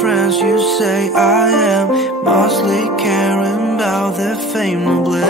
friends you say I am Mostly caring about the fame and blame.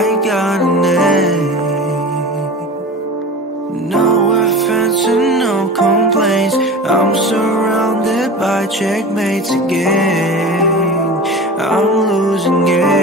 I got a name. No offense and no complaints. I'm surrounded by checkmates again. I'm losing games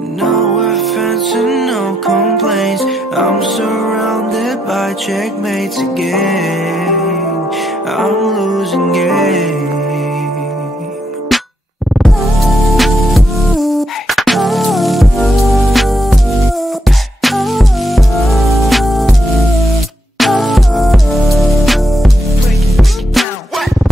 No offense and no complaints. I'm surrounded by checkmates again. I'm losing games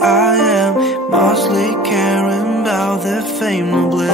I am mostly caring about the fame and blame.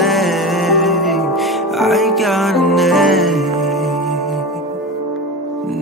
I got a name.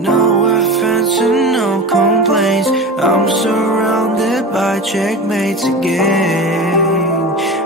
No offense and no complaints. I'm surrounded by checkmates again.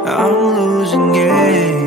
I'm losing game.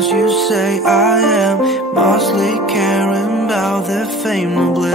as you say I am Mostly caring about the fame and blame.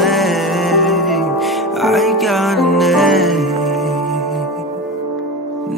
I got a name.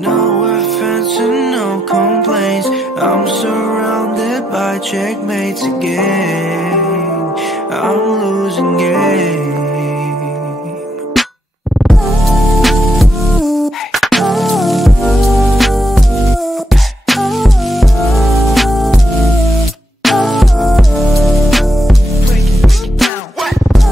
No offense and no complaints. I'm surrounded by checkmates again. I'm losing games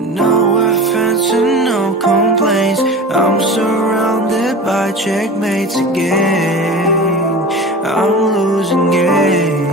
No offense and no complaints. I'm surrounded by checkmates again. I'm losing games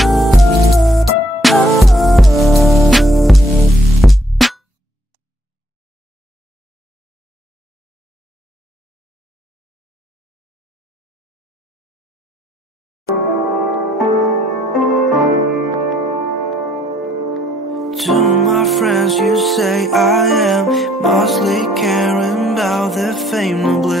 I am Mostly caring about the fame and blame.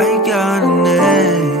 I got a name.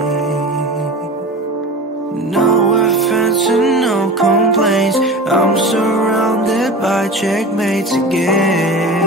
No offense and no complaints. I'm surrounded by checkmates again.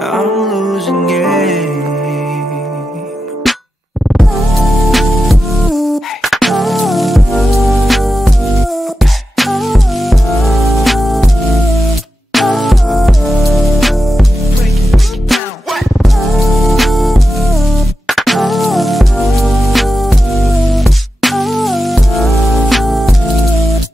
I'm losing games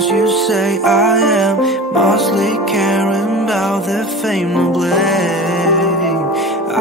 as you say I am Mostly caring about the fame and blame.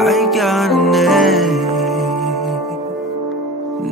I got a name.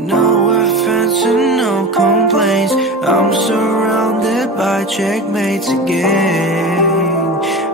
No offense and no complaints. I'm surrounded by checkmates again.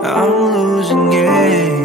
I'm losing games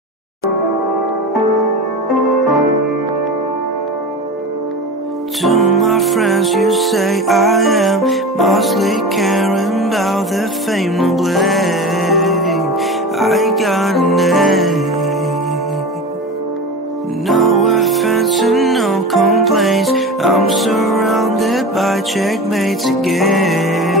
No offense and no complaints. I'm surrounded by checkmates again.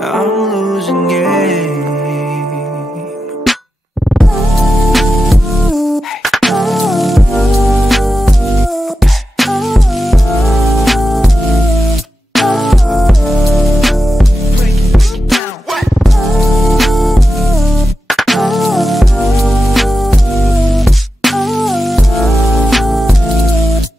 I'm losing games.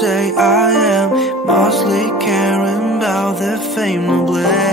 say I am mostly caring about the fame and blame.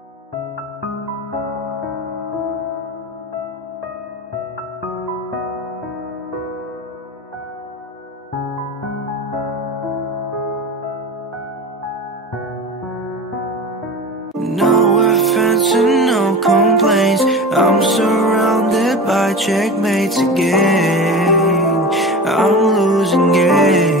checkmates again. I'm losing game.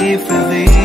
differently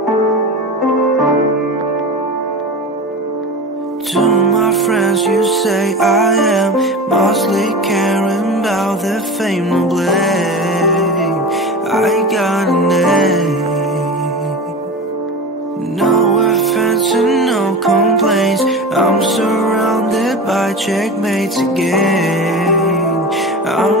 I'm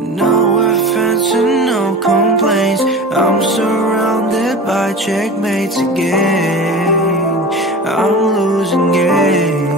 No offense and no complaints. I'm surrounded by checkmates again. I'm losing games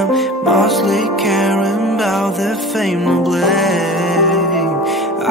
am mostly caring about the fame and blame.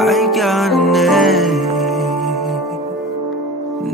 I got a name.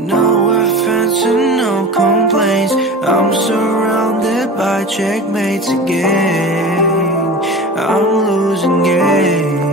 No offense and no complaints. I'm surrounded by checkmates again. I'm losing games.